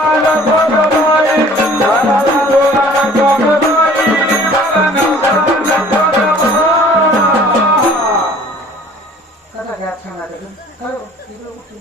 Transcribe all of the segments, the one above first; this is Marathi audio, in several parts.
कसा घ्या सांगा त्याचं काय? इकडं उठू.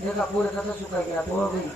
एका पोरे कसा सुका घ्या तो गई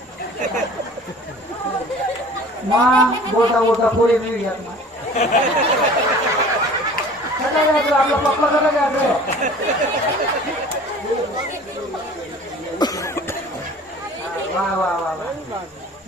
मा बोलता बोलता पोरे मी घ्या मा कसा घ्यायचं आपला पप्पा कसा घ्यायचं वा वा वा वा.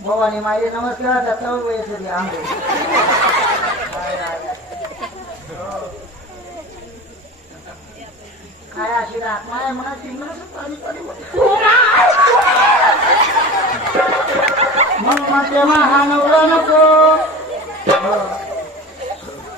भवानी माई नमस्कार दत्ता आंबे. काय अशी आत्मा आहे मनाची मनसच मग म्हणते हा नवरा नको.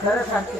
खरं सांगते.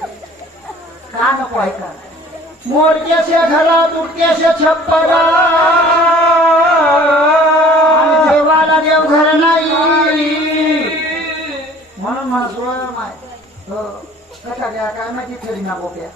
का नको ऐका? मोडके से घरा छप्पला छप्परा. त्या घ्या काय माहिती थरी ना बोप्या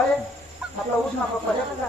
अरे आपला उष्णा पप्पा द्या का?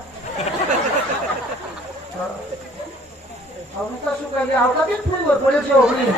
अहो नुसता सुका घ्या अहो का तेच फुलवर थोडेसे होईल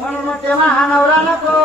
म्हणून मग तेव्हा हा नवरा नको.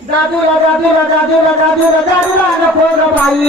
दादूला दादूला दादूला दादूला दादूला नको ग बाई.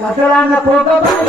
दादूला नको ग बाई.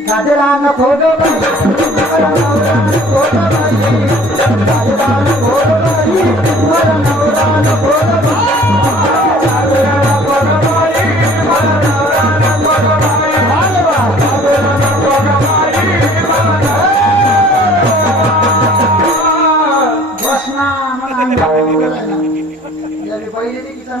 पहिले ते किसान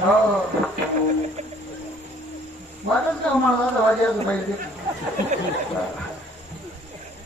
हो. वाटत का मला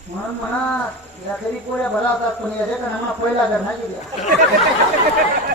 म्हणून म्हणा या तरी पोळ्या भला होतात पण याच्या का म्हणा पहिला घर ना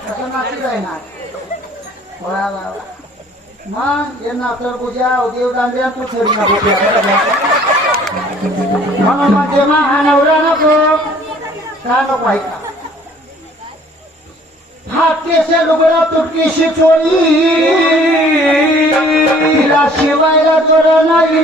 तसं ना. वा मग यांना तर पूजा देव दांड्या तू ठेवली ना म्हणून माझे महानवरा नको. का नको ऐका हाकेसे लुगडा तुटकीशी चोळी तिला शिवायला चोर नाही।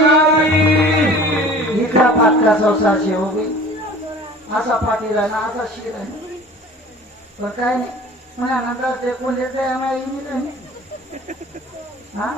इथला फाटका संसार शेव हो असा फाटीला ना असा शिर आहे. पण काय नाही. म्हणा नंतर ते कोण येत आहे आम्हाला नाही हा?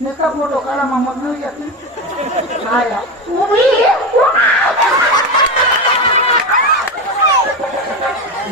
नेका फोटो काढा मग नाही घेतली आया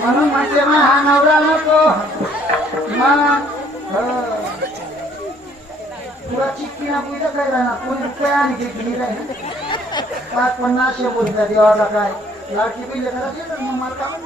म्हणून म्हणजे मग हा नवरा नको. तुला चिक्की ना पूजा काय राहणार? कोणी काय आणि घेतली राहील पाच पन्नास शे बोलतात देवाचा काय? लाडकी बिल करायची तर मग मला काय?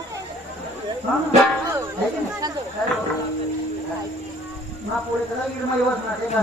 ना पुढे करा गिरमा येवत ना ते ना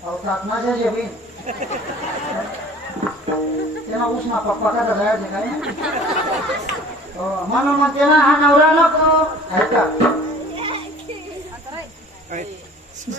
अहो सातमाच्या जेबीन तेव्हा उष्मा पप्पा का? जायचे काय म्हणून मग तेव्हा हा नवरा नको. ऐका.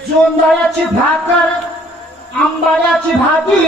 जोंधळ्याची भाकर आंबाड्याची भाजी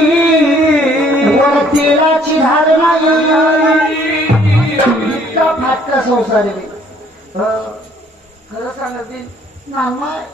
वर तेलाची धार नाही. इतका फाटका संसार आहे. बे. हो, खरं सांगत नामाय.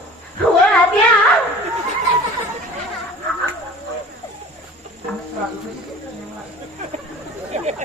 वर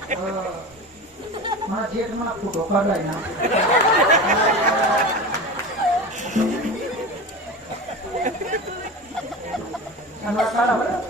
आत्या. हो. मला जेठ मला फोटो काढलाय ना चांगला काढा बरं.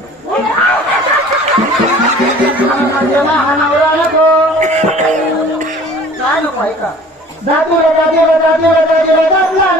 जेव्हा हा नवरा नको काय नको ऐका दादूला दादूला दादूला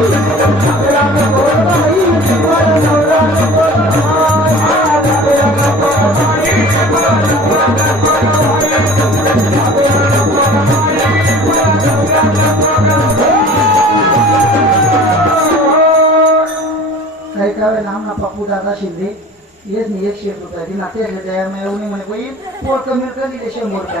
येच नाही एकशे एक रुपये दिना ते द्या मी एवढी म्हणे बाई पोट कमी कधी दे शंभर रुपया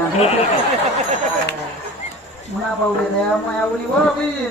म्हणा पावले द्या मग एवढी हो बाई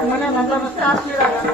म्हणे नंतर नुसतं टाका.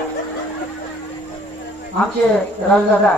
आमचे राजदादा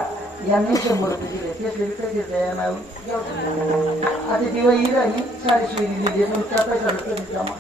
यांनी शंभर रुपये दिले तेच विकत घेतले आता दिवाळी येईल आणि साडेशे दिली नुसत्या पैसा कधी जमा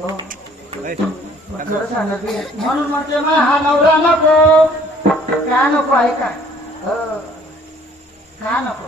हो खरं सांगत मी. म्हणून म्हटलं मग हा नवरा नको का नको ऐका हं. हो. का नको?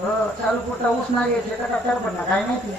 हो, चालू कुठला ऊस नाही घ्यायचे का तर पण ना काय माहिती?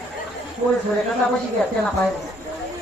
पोलीस वगैरे कसा कशी घ्या त्यांना पाहिजे.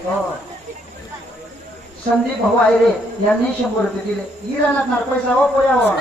हो. संदीप भाऊ आयरे यांनी शंभर रुपये दिले. ही राहणार पैसा हो पोयावर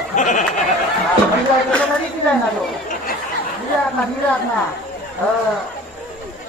कधी दिलाय ना तो? दिलात हो. ना दिलात ना हं.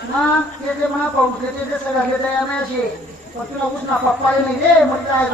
मग ते म्हणा पाऊस घेते ते सगळं घेता यामेशी पण तुला ना पप्पा नाही रे म्हणजे आहे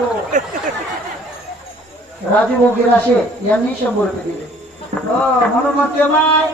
राजू गिराशे यांनी शंभर रुपये दिले. हो म्हणून म्हणते माय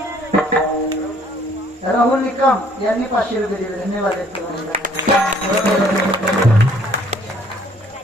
राहुल निकम यांनी पाचशे रुपये दिले. धन्यवाद.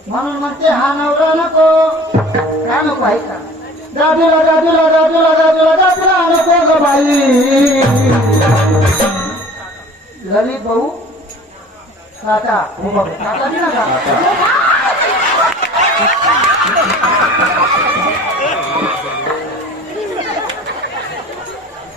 म्हणून म्हणते हा नवरा नको. का नको आहे का? दादूला दादूला दादूला दादूला दादूला नको ग बाई. ललित भाऊ काका हो बाबा काका दिला का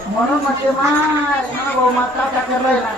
म्हणून म्हणजे माय ना भाऊ मा काका करायला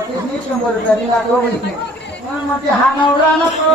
तेच शंभर दिला तो माहिती म्हणून म्हणजे हा नवरा नको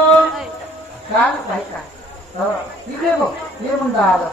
काय? काय बघ ये म्हणता आलं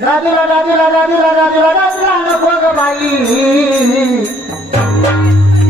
दादूला दादूला दादूला दादूला दादूला नको ग बाई.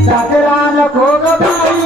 दादूला नको ग बाई.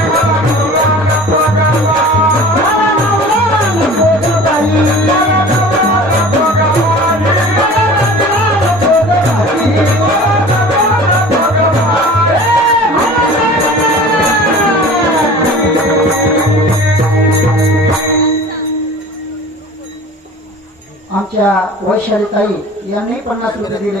आमच्या ताई यांनी पन्नास रुपये दिले.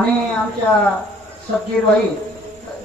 आणि आमच्या सब्जीरबाई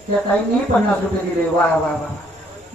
त्या ताईंनी पन्नास रुपये दिले. वा वा वा.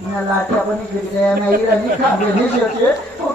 मला लाट्या पण दिल्या. नाही राणी खाल्ले शेवटी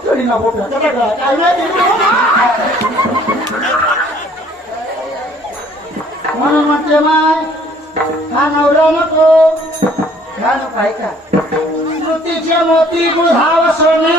थोडी ना बोटला काय म्हणून म्हणते माय हा नवरा नको. हा नको ऐका स्मृतीचे मोती गुधाव सोने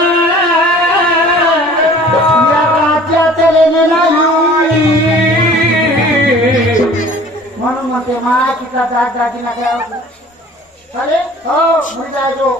म्हणून म्हणते माय दाट दाग काय आवडतो चाले हो मुली जायचो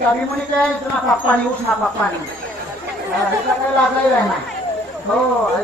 कमी मुली काय तुला पप्पानी उठना पप्पानी हा, काय लागलाही नाही ना हो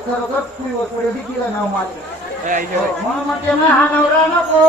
खरोखर पुढे पुढे दिला नाव माझे म्हणून म्हणते ना हा नवरा नको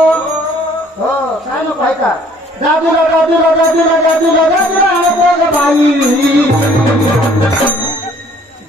हो काय नको ऐका दादूला दादूला दादूला दादूला दादूला नको बाई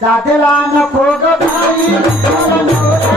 दादेला नको ग बाई मला नवरा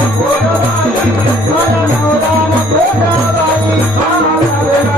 नको ग बाई. मला नवरा नको ग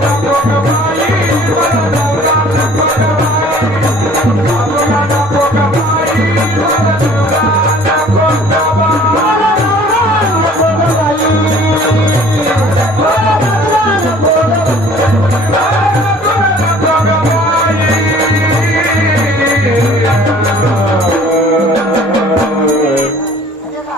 बाई.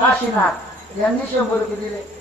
काशीनाथ. यांनी शंभर रुपये दिले.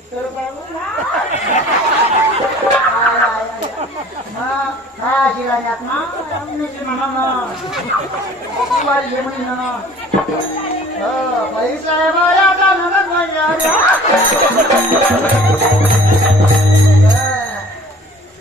या, या.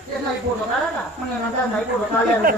ते नाही फोटो काढा का? म्हणे नाही फोटो काढल्यानंतर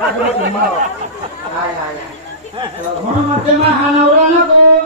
म्हणून म्हणते मग हा नवरा नको.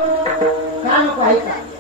का नको आहे का?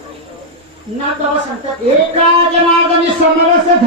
ना बाबा सांगतात एका जनार्दनी समरस तो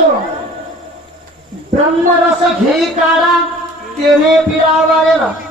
तो? ब्रह्मरस घे काढा तेने पिरावा रे रस.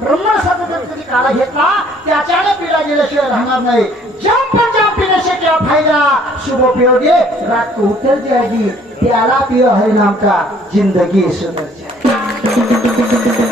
ब्रह्मण सतत कधी घेतला? त्याच्याने पिला गेल्याशिवाय राहणार नाही. जम पण जम पिने से क्या फायदा. सुबह पियोगे रात को उतर जाएगी प्याला पियो हरि नाम का जिंदगी सुधर जाएगी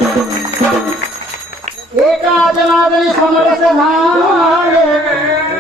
एका जनादरी समरस झाले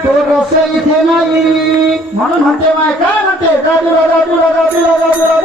तो रस इथे नाही म्हणून म्हणते माय काय म्हणते गाजूला गाजूला गाजूला गाजूला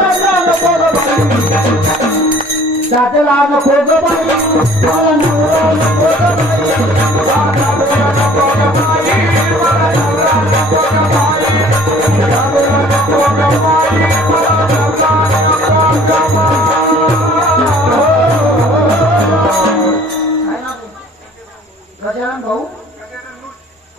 गाजूला नको ग बाई.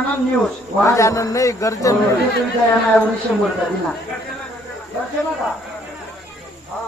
गजानन न्यूज गजानन नाही गर्जन एवढी शंभर रुपये दिला गजानन का हा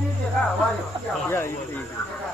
न्यूज आहे का?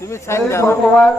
तुम्ही रवी सांगा. भाऊ पवार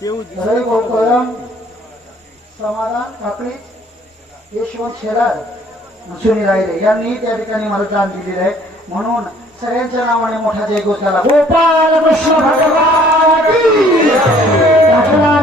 केऊ रवी भाऊ कदम समाधान काकडी यशवंत शेलार सुनील रायरे यांनी त्या ठिकाणी मला दान दिलेलं आहे. म्हणून सगळ्यांच्या नावाने मोठा जयघोष झाला. गोपाल कृष्ण भगवान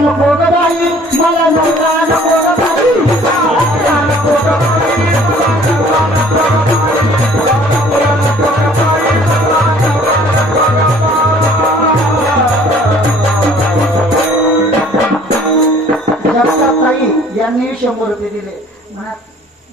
नको मला नको नको यांनी शंभर रुपये दिले. म्हणा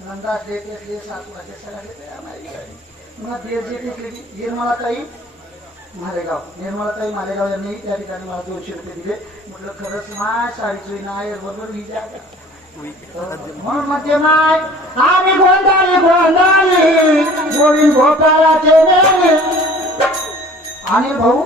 नंदा डेट असले सात वाजे सगळे पुन्हा धीर जे टेकले निर्मला मालेगाव निर्मलाताई मालेगाव यांनी त्या ठिकाणी मला दोनशे रुपये दिले. म्हटलं खरंच माय साडीची नाही बरोबर ही जागा म्हणून म्हणते माय आम्ही गोंधाळी गोंधाळी गोविंद गोपाळाचे आणि भाऊ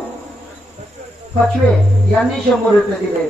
पचवे यांनी शंभर रुपये दिले.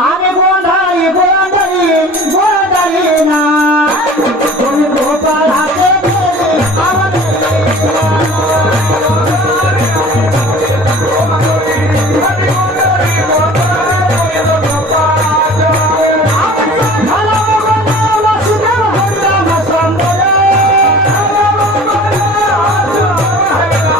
आम्ही गोंधाळी गोंधाळी गोंधाळी ना गोविंद गोपाळाचे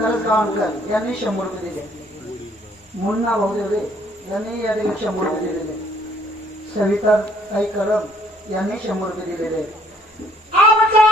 करसगावकर यांनी शंभर रुपये दिले. मुन्ना भाऊ देवरे यांनी या ठिकाणी शंभर रुपये दिलेले. सविता ताई कलम यांनी शंभर रुपये दिलेले आमचा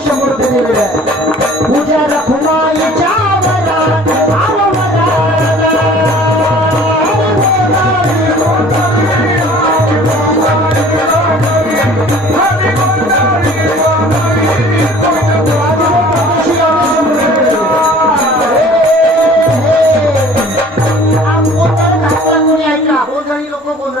गोंधळी लोक गोंधळ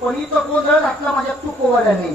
पण इथं गोंधळ घातला माझ्या तुकोवाल्याने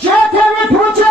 जे विठूचे नाव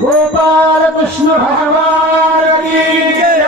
गोपाल कृष्ण भगवान की जय।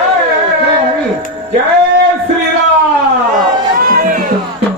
जय श्रीराम।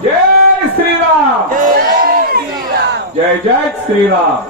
जय श्रीराम। जय जय श्रीराम।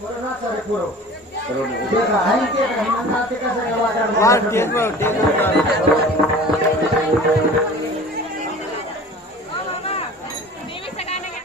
पोरं